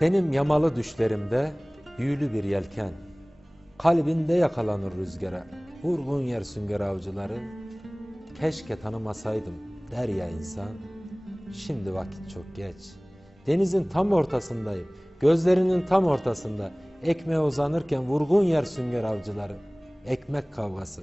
Benim yamalı düşlerimde büyülü bir yelken, kalbinde yakalanır rüzgara, vurgun yer sünger avcıları, keşke tanımasaydım der ya insan, şimdi vakit çok geç. Denizin tam ortasındayım, gözlerinin tam ortasında, ekmeğe uzanırken vurgun yer sünger avcıları, ekmek kavgası.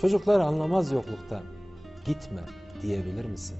Çocuklar anlamaz yokluktan, gitme diyebilir misin?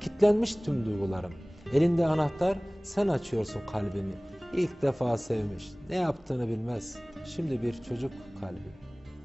Kitlenmiş tüm duygularım. Elinde anahtar sen açıyorsun kalbimi. İlk defa sevmiş. Ne yaptığını bilmez. Şimdi bir çocuk kalbi.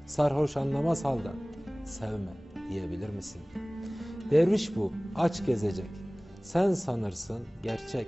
Sarhoş anlamaz halden. Sevme diyebilir misin? Derviş bu aç gezecek. Sen sanırsın gerçek.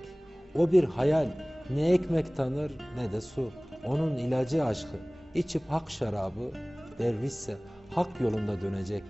O bir hayal. Ne ekmek tanır ne de su. Onun ilacı aşkı. İçip hak şarabı. Dervişse hak yolunda dönecek.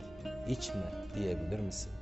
İçme diyebilir misin?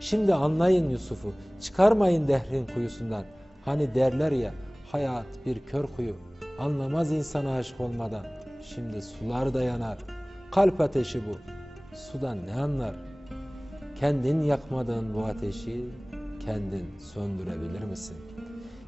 Şimdi anlayın Yusuf'u, çıkarmayın dehrin kuyusundan. Hani derler ya, hayat bir kör kuyu, anlamaz insana aşık olmadan. Şimdi sular da yanar, kalp ateşi bu, sudan ne anlar? Kendin yakmadığın bu ateşi, kendin söndürebilir misin?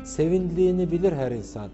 Sevindiğini bilir her insan.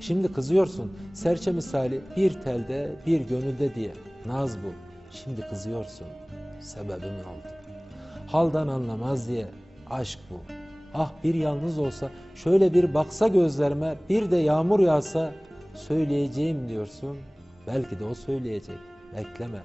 Şimdi kızıyorsun, serçe misali bir telde, bir gönülde diye. Naz bu, şimdi kızıyorsun, sebebim oldu. Haldan anlamaz diye aşk bu. Ah bir yalnız olsa şöyle bir baksa gözlerime bir de yağmur yağsa söyleyeceğim diyorsun. Belki de o söyleyecek. Bekleme.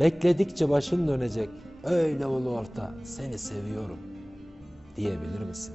Bekledikçe başın dönecek. Öyle olu orta seni seviyorum diyebilir misin?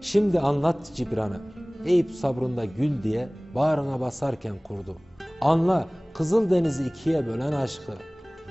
Şimdi anlat Cibran'ı. Eyüp sabrında gül diye bağrına basarken kurdu. Anla Kızıldeniz'i ikiye bölen aşkı.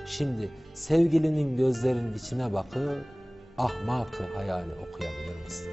Şimdi sevgilinin gözlerinin içine bakıp ahmakı hayali okuyabilir misin?